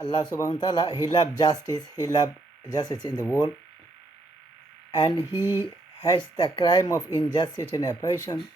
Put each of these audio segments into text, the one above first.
Allah subhanahu wa ta'ala, He loved justice, He loved justice in the world, and He has the crime of injustice and oppression,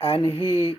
and He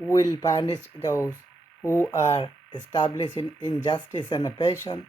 will punish those who are establishing injustice and oppression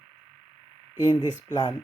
in this plan.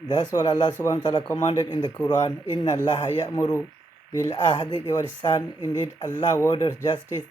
That's what Allah subhanahu wa ta'ala commanded in the Quran. Inna Allah ya'muru bil ahdi wal san. Indeed, Allah orders justice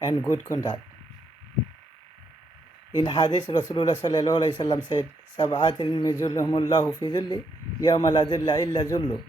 and good conduct. In Hadith, Rasulullah sallallahu alayhi wasallam said, Sab'atin yuzilluhumullahu fi dhilli, yawma la dhilla illa dhillu.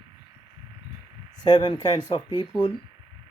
Seven kinds of people,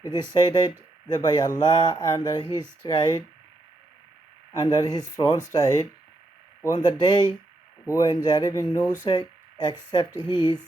it is said that by Allah under His stride, under His front stride, on the day when there be no shade except His.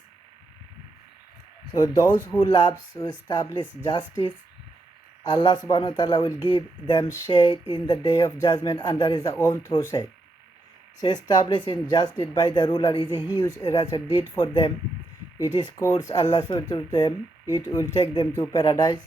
So those who love to establish justice, Allah subhanahu wa ta'ala will give them shade in the day of judgment under his own true shade. So establishing justice by the ruler is a huge erasure deed for them. It is course Allah to them. It will take them to paradise.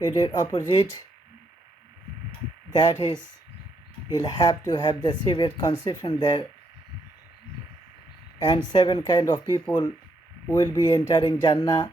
It is opposite. That is, he'll have to have the severe conception there. And seven kind of people will be entering Jannah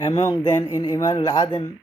among them in Imanul Adam,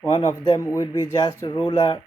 one of them will be just ruler.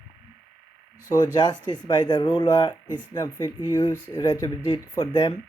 So justice by the ruler, Islam will use retributed for them.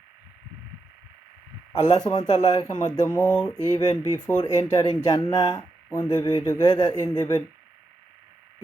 Allah subhanahu wa ta'ala command the more even before entering Jannah when they be together in the bed.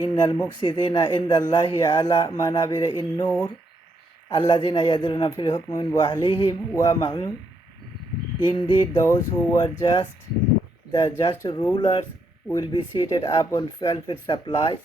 إن المقسطين عند الله على منابر النور الذين يدرون في الحكم من وأهلهم ومعلوم Indeed, those who were just the just rulers will be seated upon velvet supplies.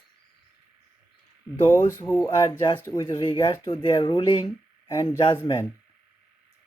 Those who are just with regards to their ruling and judgment,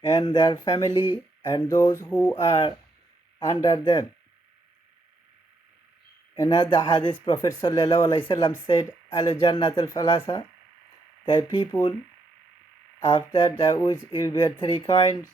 and their family, and those who are under them. Another hadith, Prophet ﷺ said, Al Jannat al Falasa, the people after the which will be three kinds.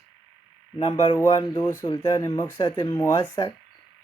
Number one, those Sultan Muqsatim Muassak,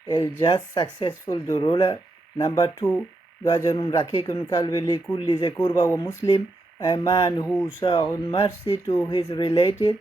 a just successful the ruler. Number two, Dwajanum Rakikun Kalvili Kulli Zekurba wa Muslim, a man who saw mercy to his related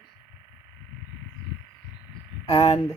and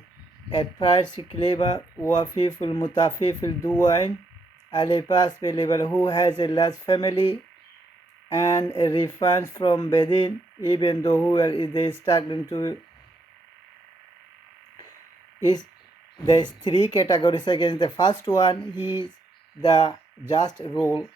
at price clever wafiful mutafiful duain ali pass believer who has a large family and a refund from Bedin even though who are they struggling to is there's three categories against the first one is the just rule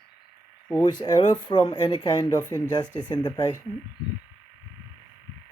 which err from any kind of injustice in the passion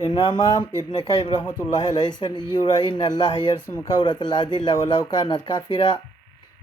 Imam Ibn Qayyim rahmatullahi alayhi said yura inna Allah yarsum kawrat al-adilla walau kanat kafira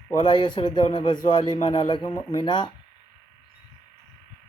wala yusriduna bizzalimana lakum mu'mina.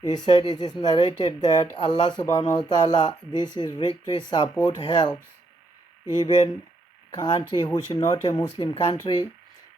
He said it is narrated that Allah subhanahu wa ta'ala this is victory support helps even country which is not a Muslim country,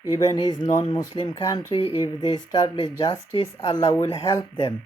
even his non-Muslim country, if they establish justice, Allah will help them.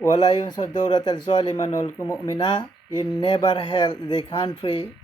وَلَا يُنْصَرْ دَوْرَةَ الظَّالِمَ وَالْمُؤْمِنَا It never help the country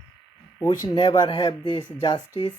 which never have this justice,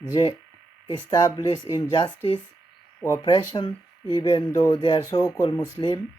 they establish injustice, oppression, even though they are so-called Muslim.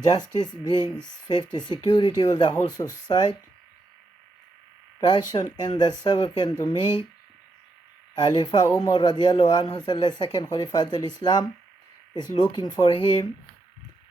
Justice brings safety, security of the whole society. Passion and the second to me. Khalifa Umar radiallahu anhu, second Khalifa of Islam, is looking for him.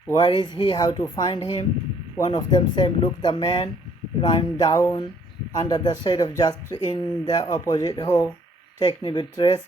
Where is he? How to find him? One of them said, Look, the man lying down under the shade of just in the opposite hole. Take me with rest.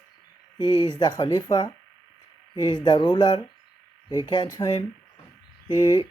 He is the Khalifa. He is the ruler. He catch him he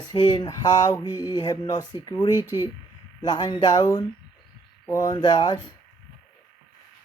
seeing how he have no security lying down on the earth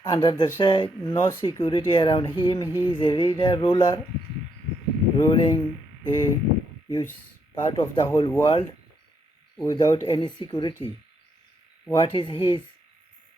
under the shade, no security around him. He is a leader, ruler, ruling a huge part of the whole world without any security. What is his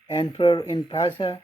emperor in Persia?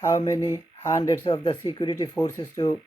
How many hundreds of the security forces to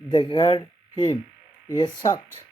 the guard him? He was shocked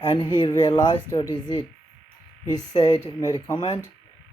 and he realized what is it. He said, made a comment,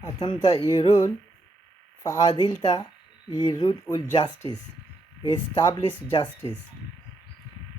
Atamta Irul Fa'adilta Irul ul justice. Establish justice.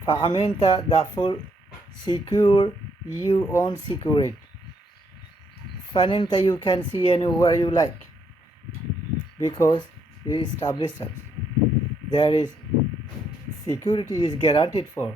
Fa'aminta therefore secure your own security. Fa'aminta you can see anywhere you like because you established that. There is security is guaranteed for.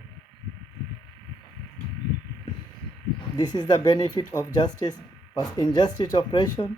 This is the benefit of justice but injustice oppression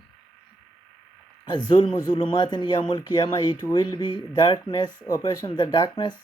zulumatin yamul kiyama it will be darkness oppression the darkness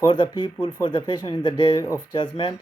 for the people for the patient in the day of judgment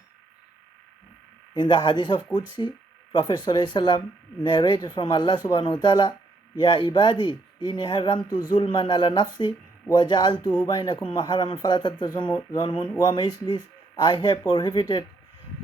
in the hadith of Qudsi Prophet ﷺ narrated from Allah subhanahu wa ta'ala Ya ibadi inni haramtu zulman ala nafsi wa ja'altuhu bainakum maharaman fala tattazumun wa mislis I have prohibited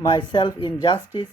myself injustice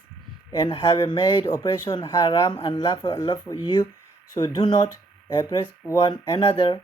and have made oppression haram and love, love you. So do not oppress one another.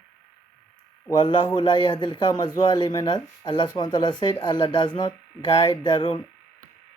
Wallahu la yahdil zalimin. Allah subhanahu said, Allah does not guide the wrong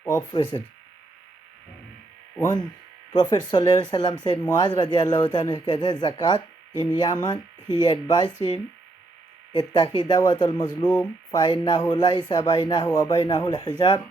oppressed. One Prophet Sallallahu said, Muaz radiallahu anhu zakat in Yemen. He advised him, ittaqi dawat al-mazlum fa innahu laysa baynahu wa baynahu al-hijab.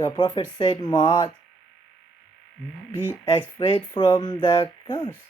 The Prophet said Muaz be afraid from the curse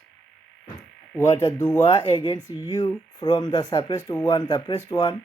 what a dua against you from the suppressed one the oppressed one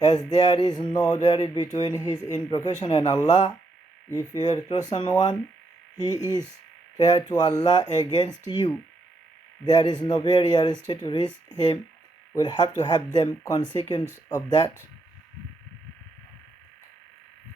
as there is no barrier between his invocation and Allah if you are close someone he is prayer to Allah against you. There is no barrier to reach him. We'll have to have them consequence of that.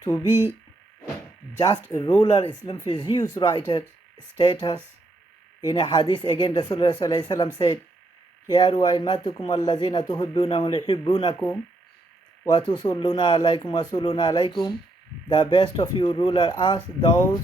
To be just ruler Islam is his righted status. In a hadith again Rasulullah said here wa imatukum allazina tuhibbuna wa yuhibbunakum wa tusalluna alaykum wa suluna alaikum. the best of you ruler ask those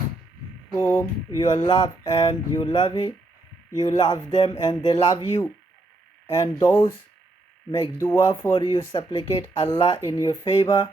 whom you love and you love it, you love them and they love you. And those make dua for you supplicate Allah in your favor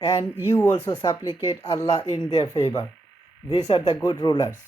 and you also supplicate Allah in their favor. These are the good rulers.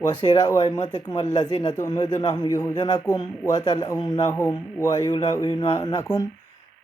وسراء أئمتكم الذين تؤمنونهم يهودونكم وتلؤمنهم ويلؤونكم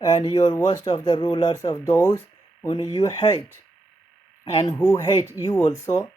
and your worst of the rulers of those whom you hate and who hate you also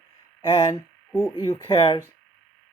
and who you care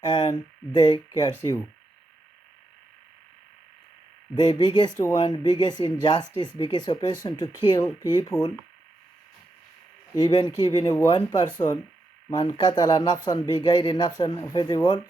and they cares you the biggest one, biggest injustice, biggest oppression to kill people, even killing one person, man katala nafsan bigairi nafsan of the world,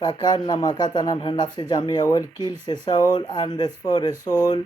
fakannama katala nafsi jamia will kill a soul and for a soul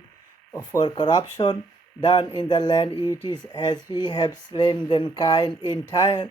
for corruption done in the land it is as he have slain mankind entire.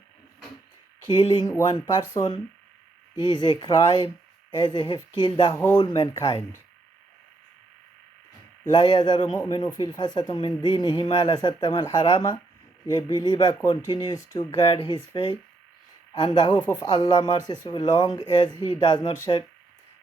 Killing one person is a crime as they have killed the whole mankind. لا يزال مؤمن في الفسة من دينه ما لستم الحرام A believer continues to guard his faith and the hope of Allah mercy so long as he does not shed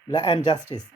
and justice.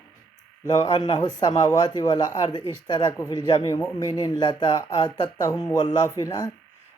لو أنه السماوات والأرض اشتركوا في الجميع مؤمنين لتأتتهم والله في الأرض.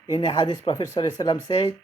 In a hadith, Prophet ﷺ said,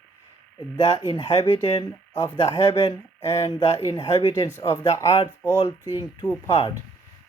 the inhabitant of the heaven and the inhabitants of the earth all think two part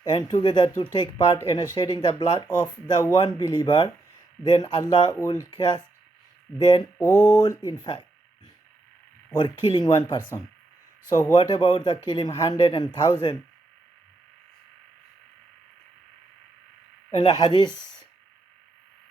and together to take part in shedding the blood of the one believer, then Allah will cast them all in fact, for killing one person. So what about the killing hundred and thousand? In the hadith,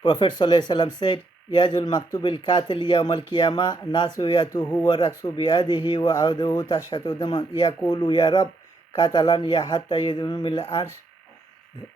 Prophet said, Yajul Maktubil Katil Yawmal malkiyama Nasu Yatuhu wa Raksu Biyadihi wa Auduhu Tashatu Daman Yakulu Ya Rabb one Hatta Yedumil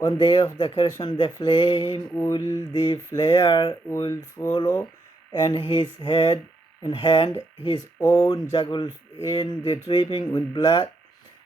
On day of the creation, the flame will, the flare will follow, and his head in hand, his own jackal in the dripping with blood,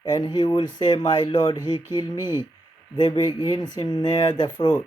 and he will say, My Lord, he killed me. They begin him near the fruit.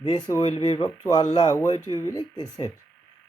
This will be brought to Allah. What you will like, this? It?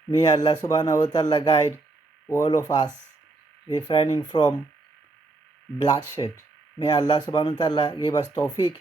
May Allah subhanahu wa ta'ala guide all of us, refraining from bloodshed. May Allah subhanahu wa ta'ala give us tawfiq.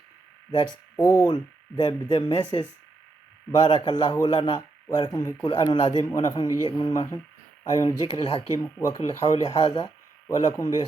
That's all the, the message. Barakallahu lana wa lakum fi Qur'an al-azim wa nafam iyyakum min mahim ayun zikr al-hakim wa kulli qawli hadha wa lakum bi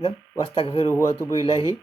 Wa ফেরু হুয়া তুবু ইলাহি